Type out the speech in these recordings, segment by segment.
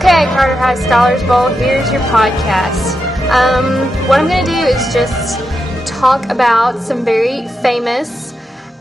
Okay, Carter High Scholars Bowl, here's your podcast. Um, what I'm going to do is just talk about some very famous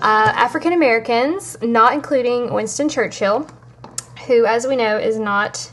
uh, African Americans, not including Winston Churchill, who, as we know, is not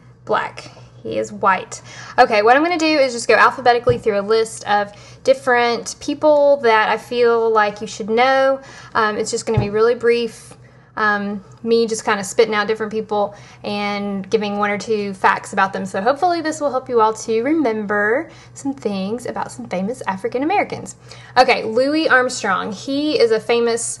black. He is white. Okay, what I'm going to do is just go alphabetically through a list of different people that I feel like you should know. Um, it's just going to be really brief. Um, me just kind of spitting out different people and giving one or two facts about them. So hopefully this will help you all to remember some things about some famous African Americans. Okay, Louis Armstrong. He is a famous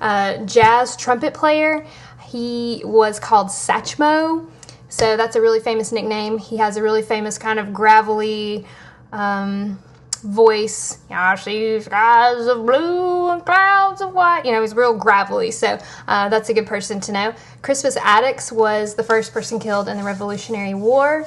uh, jazz trumpet player. He was called Satchmo. So that's a really famous nickname. He has a really famous kind of gravelly um, voice. I see skies of blue and clouds of white. You know, he's real gravelly, so uh, that's a good person to know. Crispus Attucks was the first person killed in the Revolutionary War.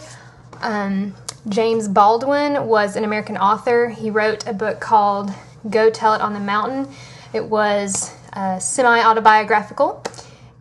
Um, James Baldwin was an American author. He wrote a book called Go Tell It on the Mountain. It was uh, semi autobiographical,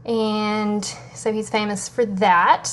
and so he's famous for that.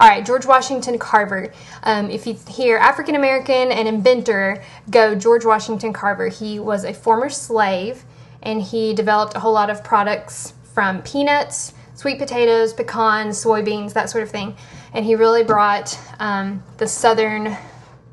All right, George Washington Carver. Um, if you hear African American and inventor, go George Washington Carver. He was a former slave and he developed a whole lot of products from peanuts, sweet potatoes, pecans, soybeans, that sort of thing. And he really brought um, the southern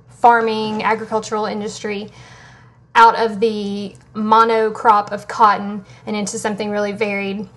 farming, agricultural industry out of the monocrop of cotton and into something really varied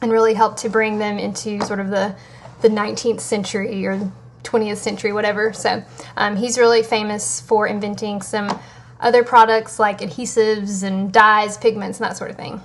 and really helped to bring them into sort of the the 19th century or 20th century, whatever. So um, he's really famous for inventing some other products like adhesives and dyes, pigments, and that sort of thing.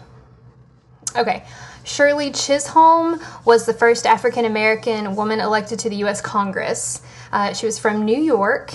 Okay, Shirley Chisholm was the first African American woman elected to the U.S. Congress. Uh, she was from New York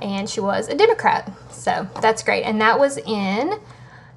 and she was a Democrat. So that's great. And that was in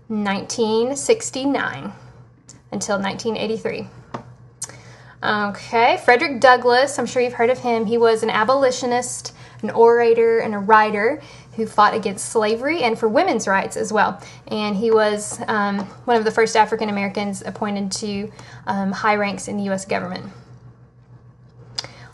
1969 until 1983. Okay, Frederick Douglass, I'm sure you've heard of him. He was an abolitionist, an orator, and a writer who fought against slavery and for women's rights as well. And he was um, one of the first African Americans appointed to um, high ranks in the U.S. government.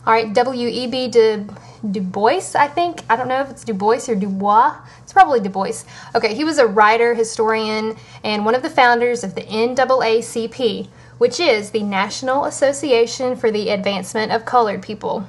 All right, W.E.B. Du, du Bois, I think. I don't know if it's Du Bois or Dubois. It's probably Du Bois. Okay, he was a writer, historian, and one of the founders of the NAACP which is the National Association for the Advancement of Colored People.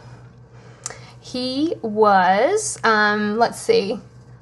He was, um, let's see,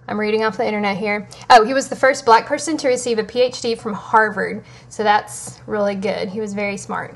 I'm reading off the internet here. Oh, he was the first black person to receive a PhD from Harvard, so that's really good. He was very smart.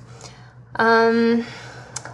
Um,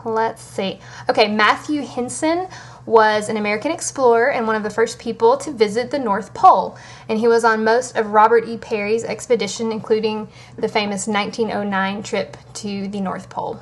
let's see. Okay, Matthew Henson was an American explorer and one of the first people to visit the North Pole. And he was on most of Robert E. Peary's expedition, including the famous 1909 trip to the North Pole.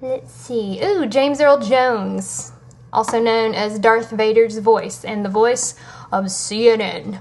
Let's see. Ooh, James Earl Jones, also known as Darth Vader's voice and the voice of CNN.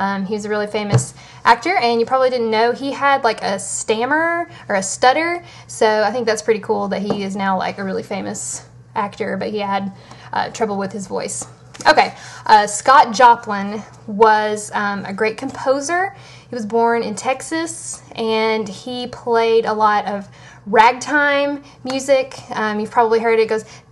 Um, he was a really famous actor, and you probably didn't know he had like a stammer or a stutter. So I think that's pretty cool that he is now like a really famous actor, but he had uh, trouble with his voice. Okay, uh, Scott Joplin was um, a great composer. He was born in Texas and he played a lot of ragtime music. Um, you've probably heard it, it goes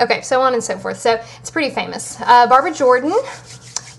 Okay, so on and so forth. So it's pretty famous. Uh, Barbara Jordan,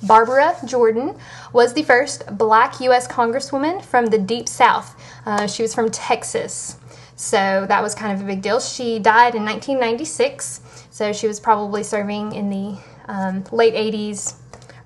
Barbara Jordan was the first black U.S. Congresswoman from the Deep South. Uh, she was from Texas. So that was kind of a big deal. She died in 1996, so she was probably serving in the um, late 80s,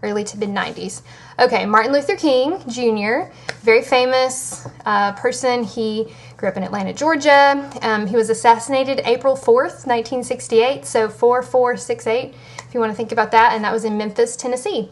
early to mid 90s. Okay, Martin Luther King Jr., very famous uh, person. He grew up in Atlanta, Georgia. Um, he was assassinated April 4th, 1968, so 4468, if you want to think about that, and that was in Memphis, Tennessee.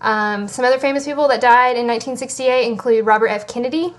Um, some other famous people that died in 1968 include Robert F. Kennedy,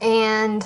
and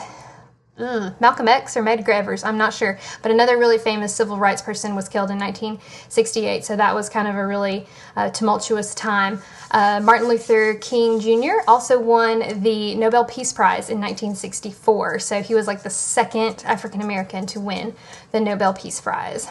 ugh, Malcolm X or Medgar Evers, I'm not sure. But another really famous civil rights person was killed in 1968, so that was kind of a really uh, tumultuous time. Uh, Martin Luther King Jr. also won the Nobel Peace Prize in 1964, so he was like the second African American to win the Nobel Peace Prize.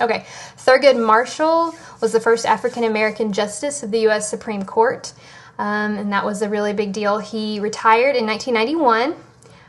Okay, Thurgood Marshall was the first African American justice of the U.S. Supreme Court um, and that was a really big deal. He retired in 1991,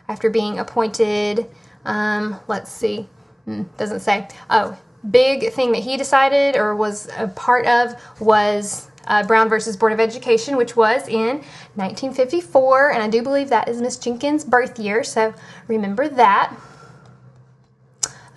after being appointed. Um, let's see, hmm, doesn't say. Oh, big thing that he decided or was a part of was uh, Brown versus Board of Education, which was in 1954, and I do believe that is Miss Jenkins' birth year, so remember that.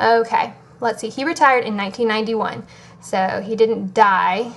Okay, let's see. He retired in 1991, so he didn't die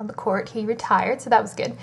on the court. He retired, so that was good.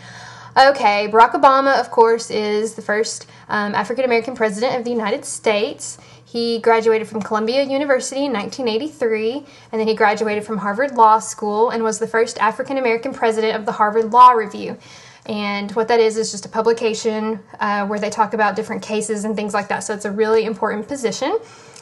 Okay, Barack Obama, of course, is the first um, African American president of the United States. He graduated from Columbia University in 1983, and then he graduated from Harvard Law School and was the first African American president of the Harvard Law Review. And what that is is just a publication uh, where they talk about different cases and things like that. So it's a really important position.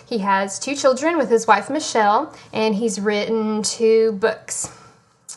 He has two children with his wife Michelle, and he's written two books.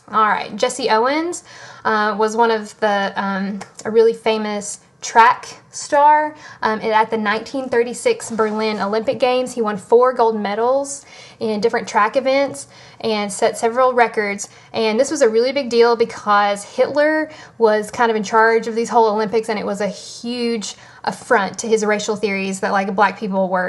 All right, Jesse Owens uh, was one of the um, a really famous track star. Um, at the 1936 Berlin Olympic Games, he won four gold medals in different track events and set several records. And this was a really big deal because Hitler was kind of in charge of these whole Olympics, and it was a huge affront to his racial theories that like black people were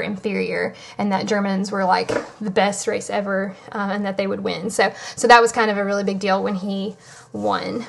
inferior and that Germans were like the best race ever uh, and that they would win. So so that was kind of a really big deal when he won.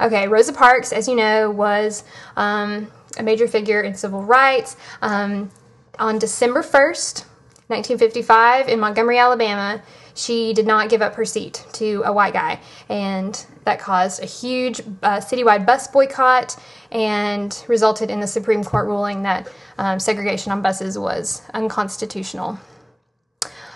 Okay, Rosa Parks, as you know, was um, a major figure in civil rights. Um, on December 1st, 1955, in Montgomery, Alabama, she did not give up her seat to a white guy, and that caused a huge uh, citywide bus boycott and resulted in the Supreme Court ruling that um, segregation on buses was unconstitutional.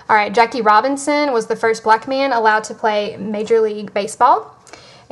All right, Jackie Robinson was the first black man allowed to play Major League Baseball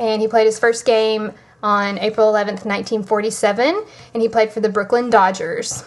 and he played his first game on April 11th, 1947, and he played for the Brooklyn Dodgers.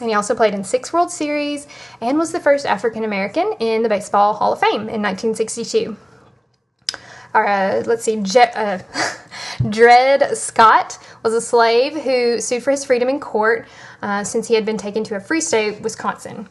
And he also played in six World Series and was the first African American in the Baseball Hall of Fame in 1962. Uh, let's see, Je- uh, Dred Scott was a slave who sued for his freedom in court uh, since he had been taken to a free state, Wisconsin.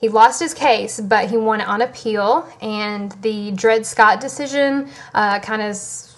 He lost his case, but he won it on appeal, and the Dred Scott decision uh, kind of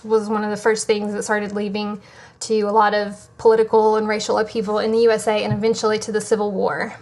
was one of the first things that started leading to a lot of political and racial upheaval in the USA and eventually to the Civil War.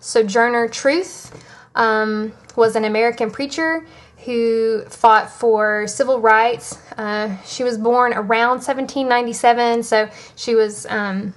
Sojourner Truth um, was an American preacher who fought for civil rights. Uh, she was born around 1797, so she was um,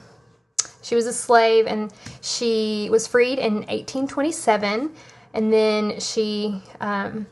she was a slave, and she was freed in 1827, and then she um,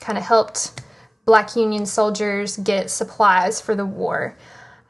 kind of helped black Union soldiers get supplies for the war.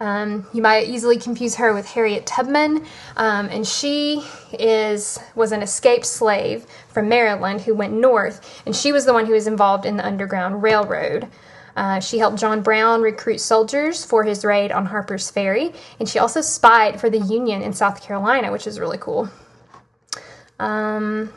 Um, you might easily confuse her with Harriet Tubman, um, and she is was an escaped slave from Maryland who went north, and she was the one who was involved in the Underground Railroad. Uh, she helped John Brown recruit soldiers for his raid on Harper's Ferry, and she also spied for the Union in South Carolina, which is really cool. Um,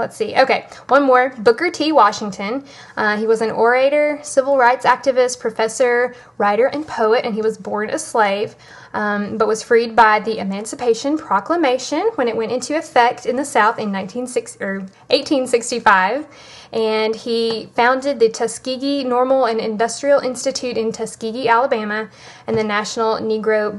let's see. Okay, one more. Booker T. Washington. Uh, he was an orator, civil rights activist, professor, writer, and poet, and he was born a slave, um, but was freed by the Emancipation Proclamation when it went into effect in the South in 1865. And he founded the Tuskegee Normal and Industrial Institute in Tuskegee, Alabama, and the National Negro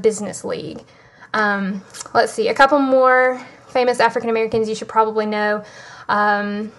Business League. Um, let's see, a couple more famous African Americans you should probably know. Um,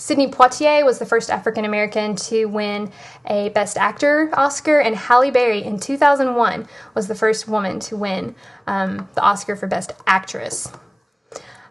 Sidney Poitier was the first African American to win a Best Actor Oscar, and Halle Berry in 2001 was the first woman to win um, the Oscar for Best Actress.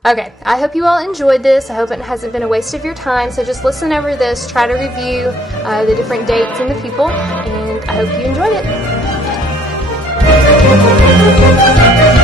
Okay, I hope you all enjoyed this. I hope it hasn't been a waste of your time. So just listen over this, try to review uh, the different dates and the people, and I hope you enjoyed it.